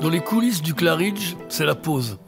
Dans les coulisses du Claridge, c'est la pause.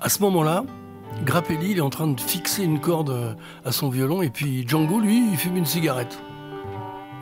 À ce moment-là, Grappelli est en train de fixer une corde euh, à son violon et puis Django, lui, il fume une cigarette.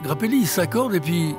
Grappelli, il s'accorde et puis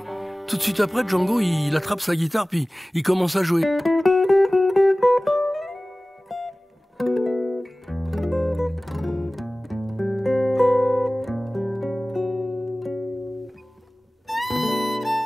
tout de suite après, Django, il attrape sa guitare puis il commence à jouer.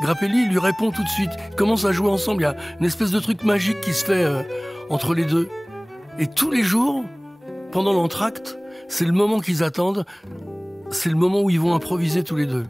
Grappelli lui répond tout de suite, commence à jouer ensemble, il y a une espèce de truc magique qui se fait euh, entre les deux. Et tous les jours, pendant l'entracte, c'est le moment qu'ils attendent, c'est le moment où ils vont improviser tous les deux.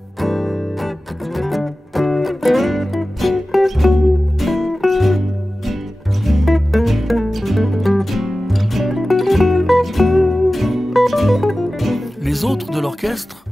Les autres de l'orchestre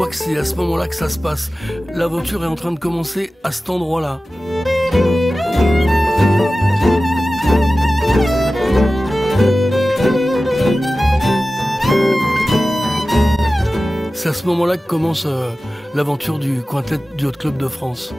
voient que c'est à ce moment-là que ça se passe. L'aventure est en train de commencer à cet endroit-là. C'est à ce moment-là que commence euh, l'aventure du quintet du Hot Club de France.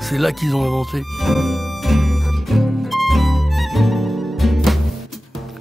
C'est là qu'ils ont inventé.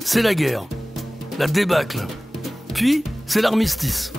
C'est la guerre, la débâcle. Puis, c'est l'armistice.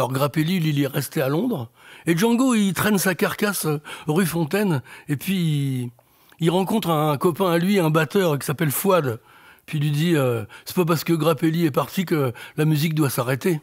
Alors Grappelli, il est resté à Londres. Et Django, il traîne sa carcasse euh, rue Fontaine. Et puis, il rencontre un copain à lui, un batteur qui s'appelle Fouad. Puis il lui dit euh, C'est pas parce que Grappelli est parti que la musique doit s'arrêter.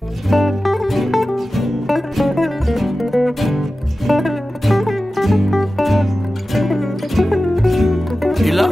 Et là,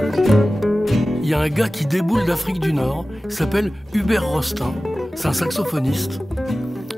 il y a un gars qui déboule d'Afrique du Nord, il s'appelle Hubert Rostin, c'est un saxophoniste,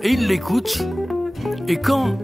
et il l'écoute, et quand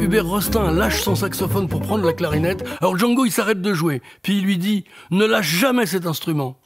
Hubert Rostin lâche son saxophone pour prendre la clarinette, alors Django il s'arrête de jouer, puis il lui dit Ne lâche jamais cet instrument.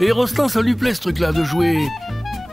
Et Rostin, ça lui plaît ce truc-là, de jouer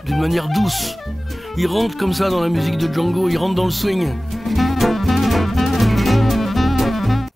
d'une manière douce. Il rentre comme ça dans la musique de Django, il rentre dans le swing.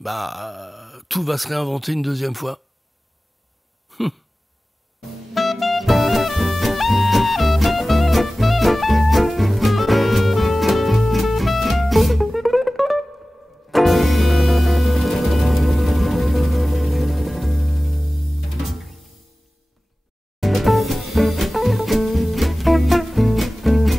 Bah, tout va se réinventer une deuxième fois.